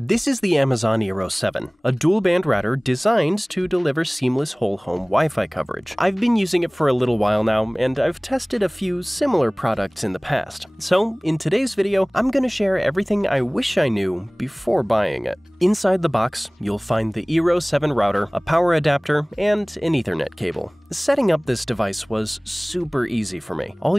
This is the Amazon Eero 7, a dual band router designed to deliver seamless whole home Wi Fi coverage. I've been using it for a little while now, and I've tested a few similar products in the past. So, in today's video, I'm going to share everything I wish I knew before buying it. Inside the box, you'll find the Eero 7 router, a power adapter, and an Ethernet cable. Setting up this device was super easy for me. All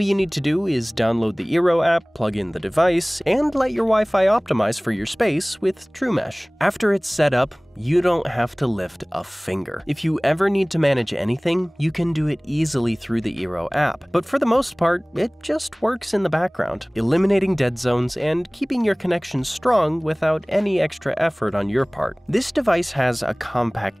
you need to do is download the Eero app, plug in the device, and let your Wi-Fi optimize for your space with TrueMesh. After it's set up, you don't have to lift a finger. If you ever need to manage anything, you can do it easily through the Eero app. But for the most part, it just works in the background, eliminating dead zones and keeping your connection strong without any extra effort on your part. This device has a compact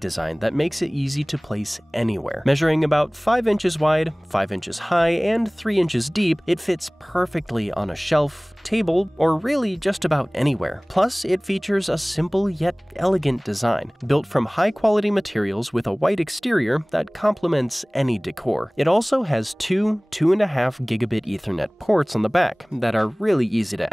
design that makes it easy to place anywhere. Measuring about 5 inches wide, 5 inches high, and 3 inches deep, it fits perfectly on a shelf, table, or really just about anywhere. Plus, it features a simple yet elegant design design, built from high quality materials with a white exterior that complements any decor. It also has two 2.5 gigabit Ethernet ports on the back that are really easy to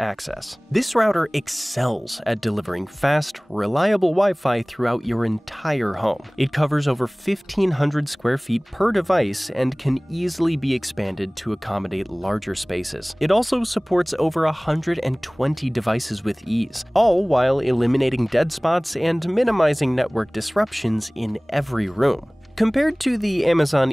access. This router excels at delivering fast, reliable Wi Fi throughout your entire home. It covers over 1,500 square feet per device and can easily be expanded to accommodate larger spaces. It also supports over 120 devices with ease, all while eliminating dead spots and minimizing minimizing network disruptions in every room. Compared to the Amazon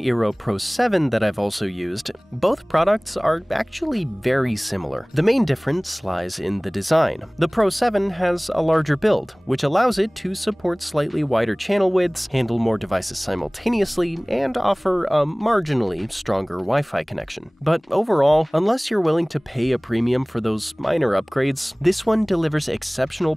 Eero Pro 7 that I've also used, both products are actually very similar. The main difference lies in the design. The Pro 7 has a larger build, which allows it to support slightly wider channel widths, handle more devices simultaneously, and offer a marginally stronger Wi-Fi connection. But overall, unless you're willing to pay a premium for those minor upgrades, this one delivers exceptional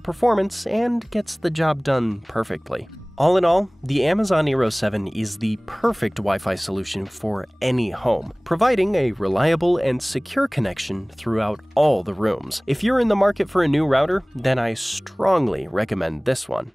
performance and gets the job done perfectly. All in all, the Amazon Eero 7 is the perfect Wi Fi solution for any home, providing a reliable and secure connection throughout all the rooms. If you're in the market for a new router, then I strongly recommend this one.